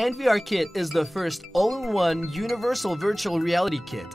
ANTVR Kit is the first all-in-one universal virtual reality kit.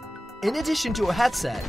In addition to a headset,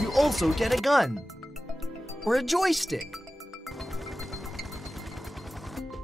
you also get a gun, or a joystick,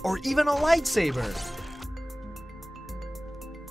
or even a lightsaber,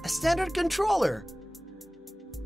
a standard controller,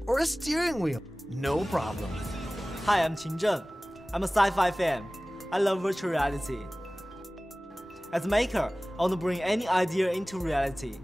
or a steering wheel. No problem. Hi, I'm Qin Zheng. I'm a sci-fi fan. I love virtual reality. As a maker, I want to bring any idea into reality.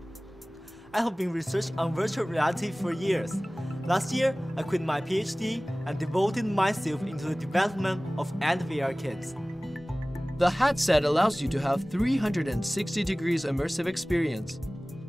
I have been researching on virtual reality for years. Last year, I quit my PhD and devoted myself into the development of ANTVR kits. The headset allows you to have 360 degrees immersive experience.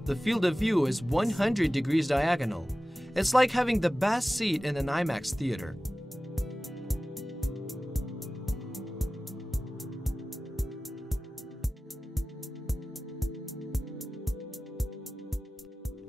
The field of view is 100 degrees diagonal. It's like having the best seat in an IMAX theater.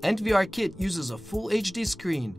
ANTVR Kit uses a full HD screen.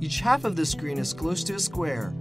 Each half of the screen is close to a square.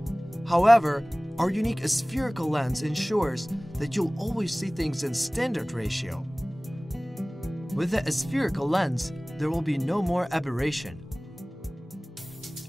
However, our unique spherical lens ensures that you'll always see things in standard ratio. With the spherical lens, there will be no more aberration.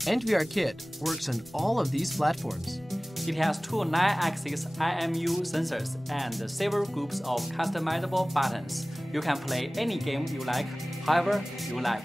ANTVR Kit works on all of these platforms. It has two 9-axis IMU sensors and several groups of customizable buttons. You can play any game you like, however you like.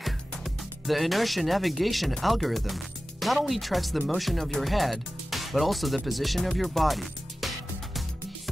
The inertia navigation algorithm not only tracks the motion of your head, but also the position of your body.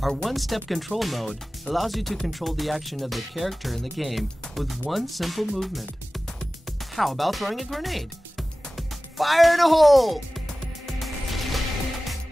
Our one-step control mode allows you to control the action of the character in the game with one simple movement. How about throwing a grenade? Fire in a hole!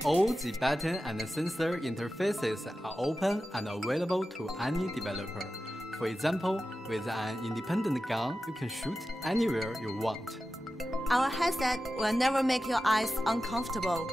All the button and sensor interfaces are open and available to any developer. For example, with an independent gun, you can shoot anywhere you want. Our headset will never make your eyes uncomfortable.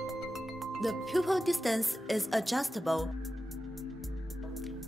The pupil distance is adjustable.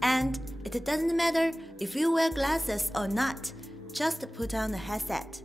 And it doesn't matter if you wear glasses or not, just put on the headset.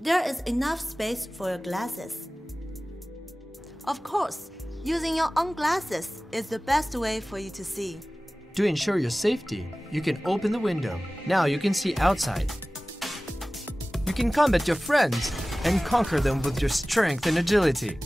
There is enough space for your glasses. Of course, Using your own glasses is the best way for you to see. To ensure your safety, you can open the window. Now you can see outside. You can combat your friends and conquer them with your strength and agility.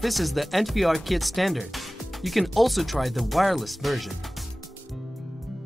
This is the ANTVR Kit Standard. You can also try the wireless version.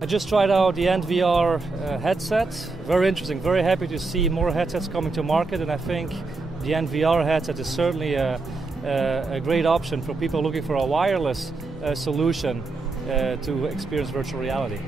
I just tried out the ANTVR uh, headset. Very interesting. Very happy to see more headsets coming to market, and I think the ANTVR headset is certainly a uh, a great option for people looking for a wireless uh, solution uh, to experience virtual reality.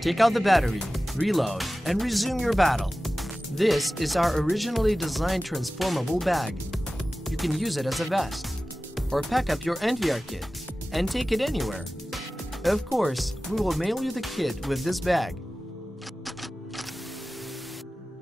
Take out the battery, reload, and resume your battle. This is our originally designed transformable bag. You can use it as a vest, or pack up your ANTVR kit and take it anywhere. Of course, we will mail you the kit with this bag.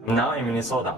Now in Minnesota,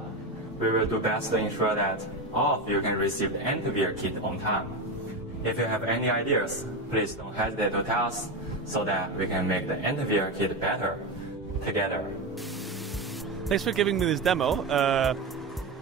we will do best to ensure that all of you can receive the ANTVR kit on time. If you have any ideas, please don't hesitate to tell us so that we can make the ANTVR kit better together. Thanks for giving me this demo. Uh,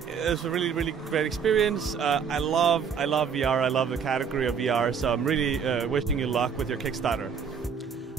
it was a really, really great experience. Uh, I love, I love VR. I love the category of VR. So I'm really uh, wishing you luck with your Kickstarter.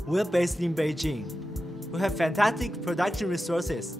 We're based in Beijing. We have fantastic production resources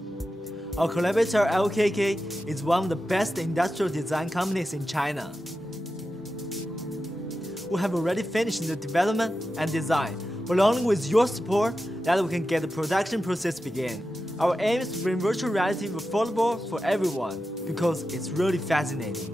our collaborator LKK is one of the best industrial design companies in China. We have already finished the development and design, but only with your support that we can get the production process begin. Our aim is to bring virtual reality affordable for everyone because it's really fascinating.